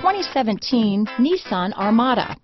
2017 Nissan Armada.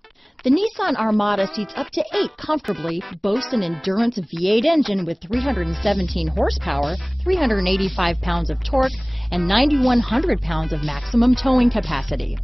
The Nissan Armada seats up to eight comfortably, boasts an Endurance V8 engine with 317 horsepower, 385 pounds of torque, and 9,100 pounds of maximum towing capacity.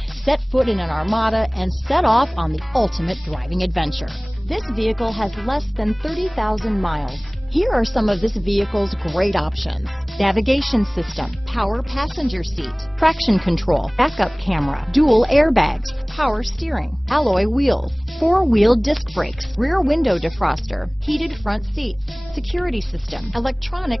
Set foot in an Armada and set off on the ultimate driving adventure. This vehicle has less than 30,000 miles. Here are some of this vehicle's great options. Navigation system, power passenger seat, traction control, backup camera, dual airbags, power steering, alloy wheels, four-wheel disc brakes, rear window defroster, heated front seats, security system, electronic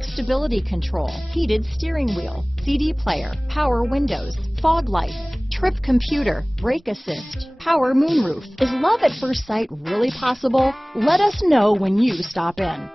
stability control, heated steering wheel, CD player, power windows, fog lights, trip computer, brake assist, power moonroof. Is love at first sight really possible? Let us know when you stop in.